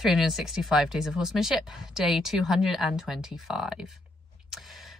365 Days of Horsemanship, day 225.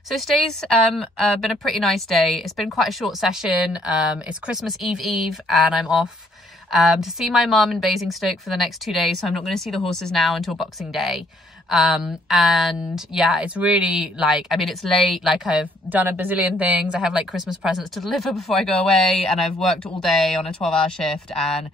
So today's um, uh, been a pretty nice day. It's been quite a short session. Um, it's Christmas Eve Eve and I'm off um, to see my mum in Basingstoke for the next two days. So I'm not going to see the horses now until Boxing Day. Um, and yeah, it's really like, I mean, it's late. Like I've done a bazillion things. I have like Christmas presents to deliver before I go away and I've worked all day on a 12 hour shift and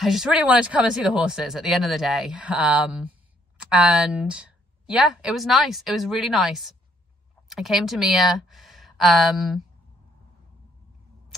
I just really wanted to come and see the horses at the end of the day. Um, and yeah, it was nice. It was really nice. I came to Mia, um,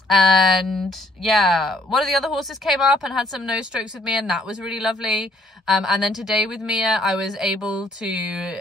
and yeah, one of the other horses came up and had some nose strokes with me, and that was really lovely. Um, and then today with Mia, I was able to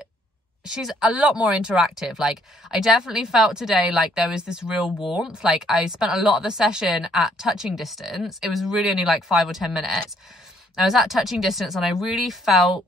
she's a lot more interactive. Like I definitely felt today like there was this real warmth. Like I spent a lot of the session at touching distance. It was really only like five or 10 minutes. I was at touching distance and I really felt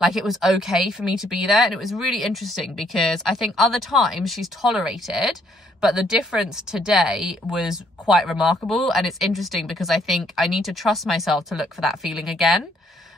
like it was okay for me to be there. And it was really interesting because I think other times she's tolerated, but the difference today was quite remarkable. And it's interesting because I think I need to trust myself to look for that feeling again.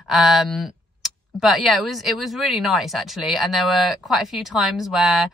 Um, but yeah, it was it was really nice actually, and there were quite a few times where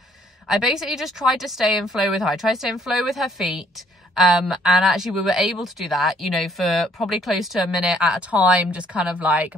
I basically just tried to stay in flow with her. I tried to stay in flow with her feet. Um, and actually we were able to do that, you know, for probably close to a minute at a time, just kind of like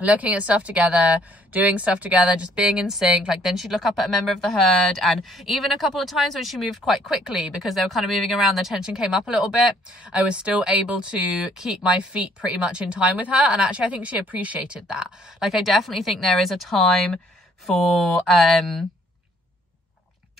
looking at stuff together, doing stuff together, just being in sync. Like then she'd look up at a member of the herd and even a couple of times when she moved quite quickly because they were kind of moving around, the tension came up a little bit. I was still able to keep my feet pretty much in time with her. And actually I think she appreciated that. Like I definitely think there is a time for, um,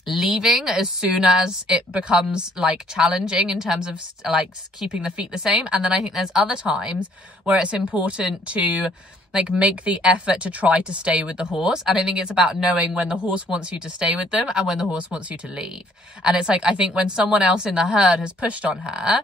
leaving as soon as it becomes like challenging in terms of like keeping the feet the same and then i think there's other times where it's important to like make the effort to try to stay with the horse and i think it's about knowing when the horse wants you to stay with them and when the horse wants you to leave and it's like i think when someone else in the herd has pushed on her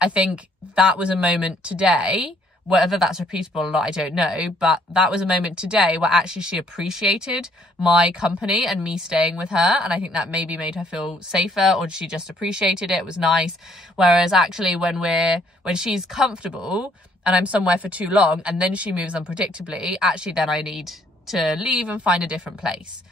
i think that was a moment today whether that's repeatable or not, I don't know. But that was a moment today where actually she appreciated my company and me staying with her. And I think that maybe made her feel safer or she just appreciated it. It was nice. Whereas actually when we're, when she's comfortable and I'm somewhere for too long and then she moves unpredictably, actually then I need to leave and find a different place.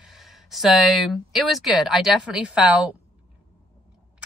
So it was good. I definitely felt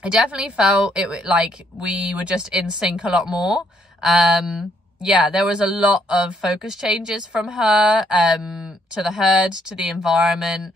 I definitely felt it like we were just in sync a lot more. Um, yeah, there was a lot of focus changes from her um, to the herd, to the environment,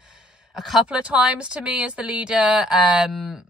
a couple of times to me as the leader. Um,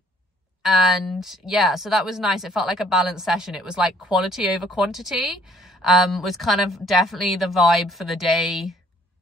and yeah, so that was nice. It felt like a balanced session. It was like quality over quantity, um, was kind of definitely the vibe for the day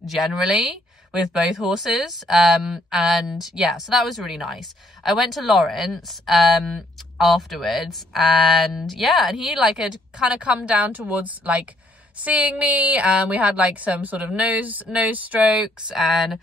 generally with both horses. Um, and yeah, so that was really nice. I went to Lawrence um, afterwards and yeah, and he like had kind of come down towards like seeing me and we had like some sort of nose nose strokes and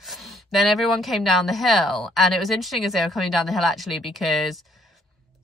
then everyone came down the hill and it was interesting as they were coming down the hill actually because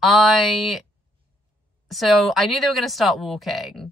I so I knew they were going to start walking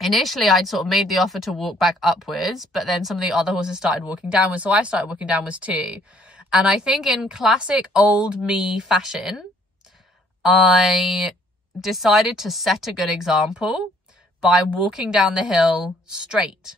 initially I'd sort of made the offer to walk back upwards, but then some of the other horses started walking downwards, so I started walking downwards too. And I think in classic old me fashion, I decided to set a good example by walking down the hill straight.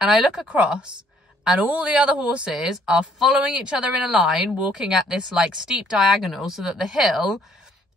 And I look across and all the other horses are following each other in a line, walking at this like steep diagonal so that the hill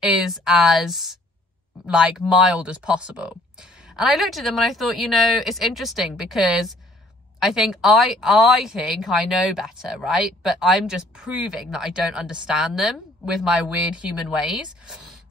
is as like mild as possible. And I looked at them and I thought, you know, it's interesting because I think I I think I know better, right? But I'm just proving that I don't understand them with my weird human ways.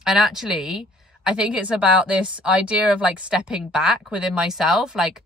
And actually, I think it's about this idea of like stepping back within myself, like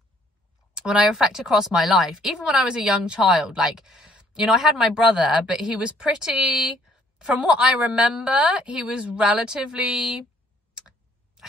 when I reflect across my life, even when I was a young child, like you know, I had my brother, but he was pretty from what I remember, he was relatively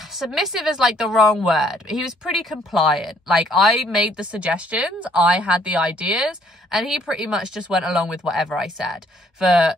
submissive is like the wrong word. He was pretty compliant. Like I made the suggestions, I had the ideas, and he pretty much just went along with whatever I said for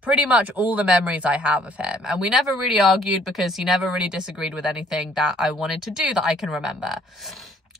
pretty much all the memories I have of him. And we never really argued because he never really disagreed with anything that I wanted to do that I can remember.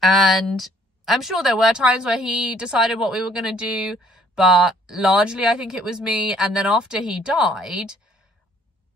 And I'm sure there were times where he decided what we were going to do, but largely I think it was me. And then after he died,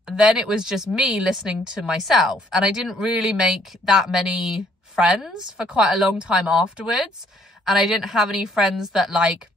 then it was just me listening to myself and I didn't really make that many friends for quite a long time afterwards. And I didn't have any friends that like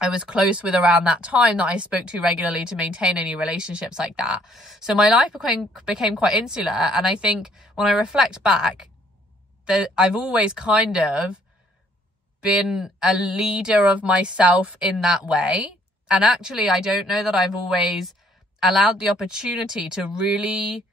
I was close with around that time that I spoke to regularly to maintain any relationships like that. So my life became became quite insular and I think when I reflect back that I've always kind of been a leader of myself in that way. And actually I don't know that I've always allowed the opportunity to really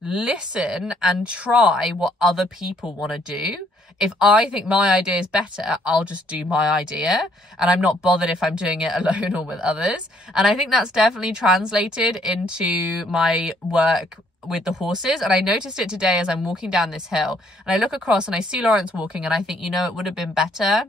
listen and try what other people want to do if I think my idea is better, I'll just do my idea. And I'm not bothered if I'm doing it alone or with others. And I think that's definitely translated into my work with the horses. And I noticed it today as I'm walking down this hill. And I look across and I see Lawrence walking. And I think, you know, it would have been better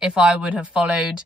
if I would have followed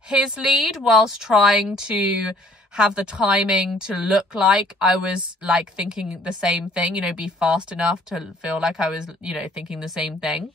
his lead whilst trying to have the timing to look like I was like thinking the same thing, you know, be fast enough to feel like I was, you know, thinking the same thing.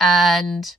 And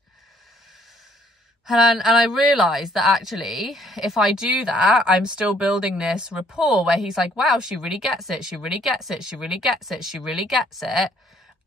and and I realized that actually, if I do that, I'm still building this rapport where he's like, wow, she really gets it. She really gets it. She really gets it. She really gets it.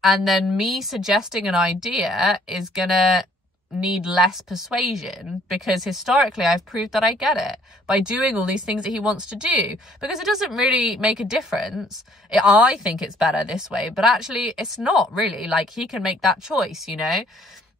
And then me suggesting an idea is going to need less persuasion because historically I've proved that I get it by doing all these things that he wants to do because it doesn't really make a difference. I think it's better this way, but actually it's not really like he can make that choice, you know?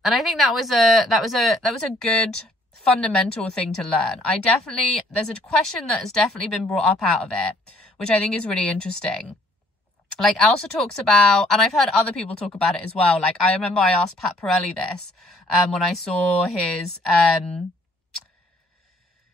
And I think that was a that was a that was a good fundamental thing to learn. I definitely there's a question that has definitely been brought up out of it, which I think is really interesting like Elsa talks about, and I've heard other people talk about it as well. Like I remember I asked Pat Parelli this um, when I saw his um,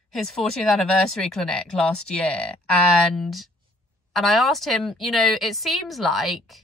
his 40th anniversary clinic last year, and and I asked him, you know, it seems like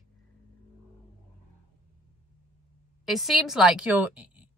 it seems like you're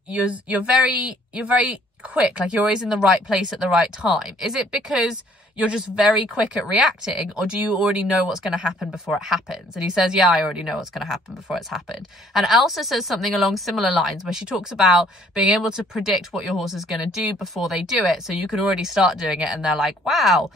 you're you're very you're very quick, like you're always in the right place at the right time. Is it because you're just very quick at reacting or do you already know what's going to happen before it happens? And he says yeah i already know what's going to happen before it's happened. And elsa says something along similar lines where she talks about being able to predict what your horse is going to do before they do it so you can already start doing it and they're like wow.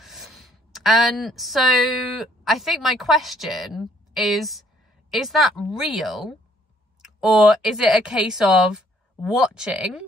And so i think my question is is that real or is it a case of watching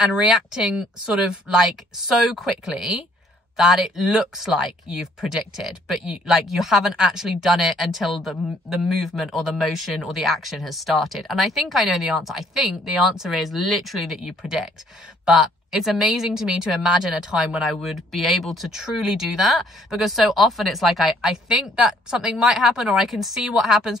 and reacting sort of like so quickly that it looks like you've predicted but you like you haven't actually done it until the the movement or the motion or the action has started? And i think i know the answer. I think the answer is literally that you predict. But it's amazing to me to imagine a time when I would be able to truly do that because so often it's like I, I think that something might happen or I can see what happens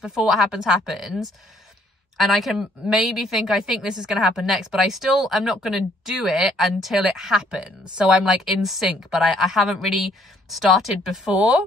before what happens happens and I can maybe think I think this is going to happen next, but I still am not going to do it until it happens. So I'm like in sync, but I, I haven't really started before.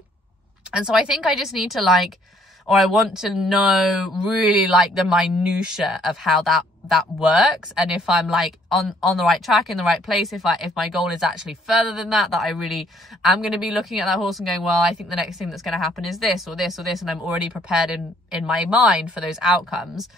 And so I think I just need to like, or I want to know really like the minutia of how that that works and if I'm like on on the right track in the right place if I if my goal is actually further than that that I really am going to be looking at that horse and going well I think the next thing that's going to happen is this or this or this and I'm already prepared in in my mind for those outcomes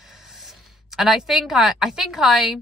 and I think I, I think I,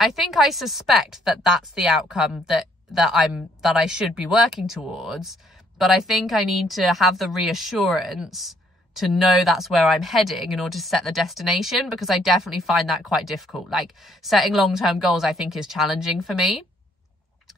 I think I suspect that that's the outcome that that I'm that I should be working towards. But I think I need to have the reassurance to know that's where I'm heading in order to set the destination because I definitely find that quite difficult. Like setting long term goals, I think is challenging for me.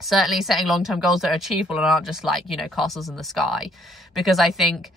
Certainly setting long term goals that are achievable and aren't just like, you know, castles in the sky. Because I think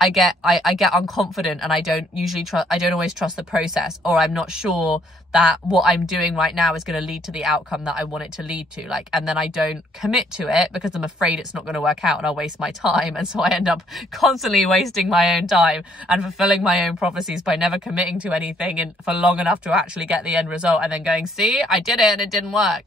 I get I, I get unconfident and I don't usually trust I don't always trust the process or I'm not sure that what I'm doing right now is going to lead to the outcome that I want it to lead to like and then I don't commit to it because I'm afraid it's not going to work out and I'll waste my time. And so I end up constantly wasting my own time and fulfilling my own prophecies by never committing to anything and for long enough to actually get the end result and then going see I did it and it didn't work.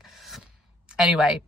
Anyway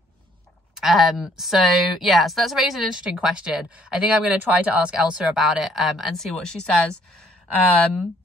um, so yeah, so that's raised an interesting question. I think I'm going to try to ask Elsa about it, um, and see what she says. Um,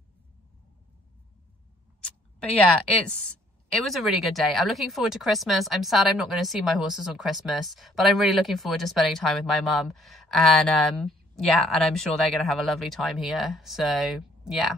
but yeah, it's, it was a really good day. I'm looking forward to Christmas. I'm sad I'm not going to see my horses on Christmas, but I'm really looking forward to spending time with my mum. And, um, yeah, and I'm sure they're going to have a lovely time here. So yeah,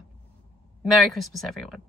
Merry Christmas, everyone.